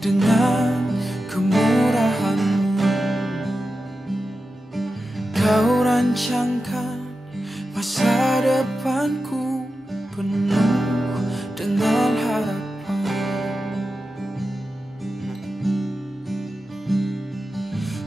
dengan kemurahanmu. Kau rancangkan masa depanku penuh dengan harapan.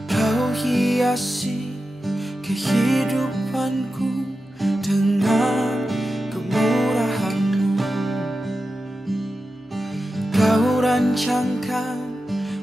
Kau hiasi kehidupanku dengan kemurahanmu. Kau rancangkan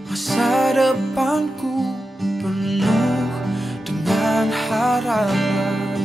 masa depanku penuh dengan harapan.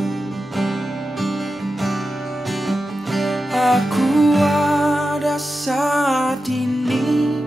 Aku ada saat ini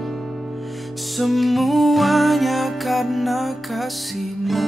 Semuanya karena kasihmu.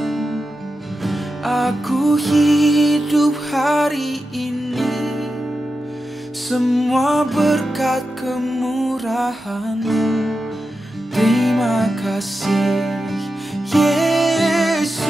Aku hidup hari ini Semua berkat kemurahanmu Terima kasih Yesus.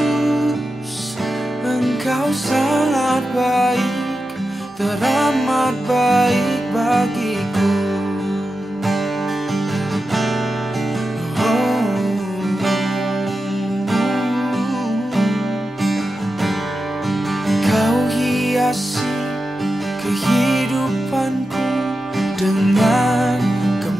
Engkau sangat baik Teramat baik bagiku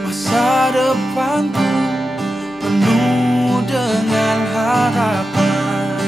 masa depanku penuh dengan harapan.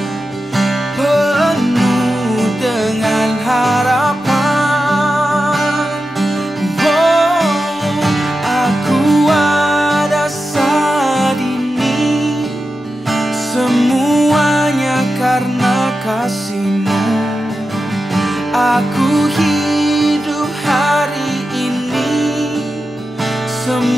Penuh dengan harapan. Oh, aku ada saat ini. Semuanya karena kasihmu. Aku hidup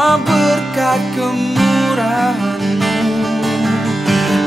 Semua berkat kemurahanmu.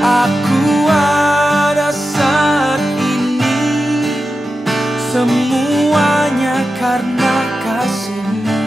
Aku ada saat ini Semuanya karena kasihmu.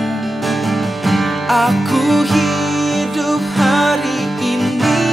Aku hidup hari ini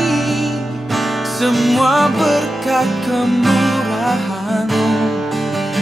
Semua berkat kemurahanmu.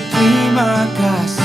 Terima kasih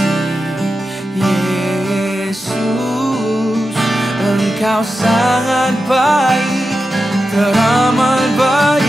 Engkau sangat baik Teramat baik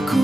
Aku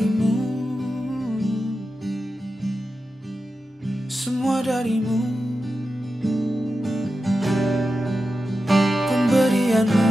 darimu Semua darimu. Pemberianmu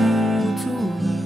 Tuhan.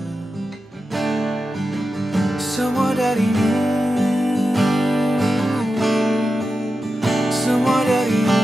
Semua darimu. Semua darimu.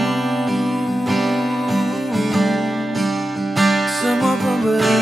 Semua pemberianmu.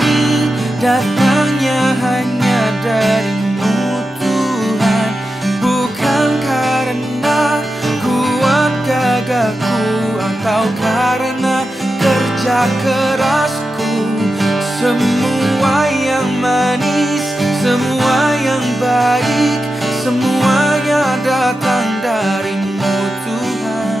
baik Semuanya datang darimu Tuhan.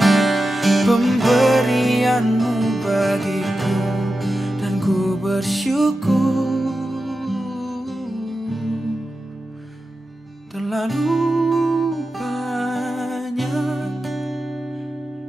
Pemberianmu bagiku Dan ku bersyukur. Terlalu banyak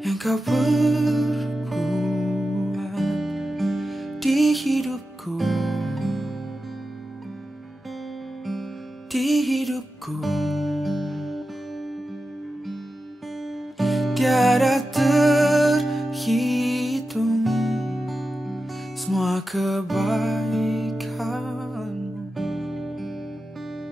Yang kau beri da da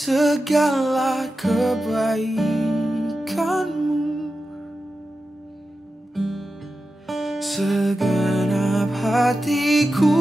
segala kebaikanmu. Segenap hatiku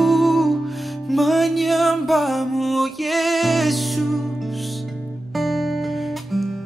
menyembahmu Yesus.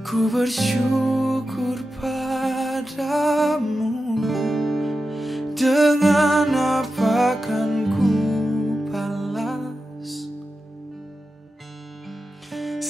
Ku bersyukur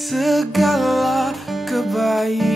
segala kebaikanmu.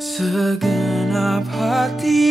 Segenap hati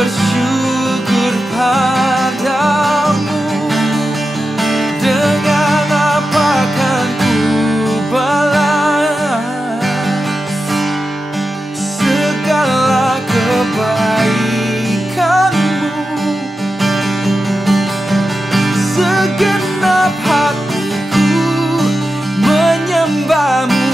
bersyukur padamu.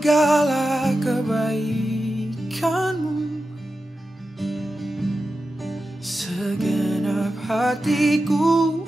Segala kebaikanmu. Segenap hatiku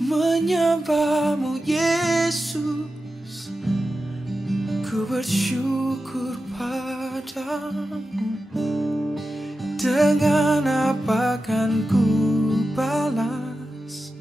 menyembahmu Yesus. Ku bersyukur padamu. Dengan apa kan ku balas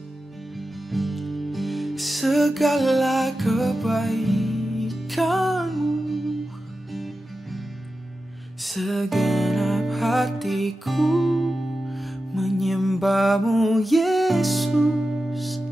Segala kebaikanmu Segenap hatiku menyembahmu Yesus.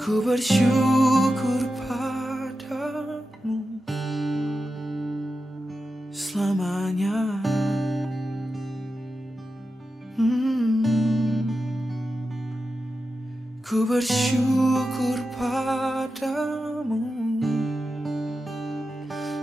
Ku bersyukur padamu. Selamanya. Hmm. Ku bersyukur padamu.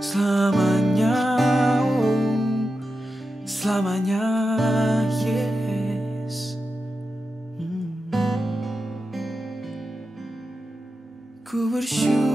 Selamanya, Ku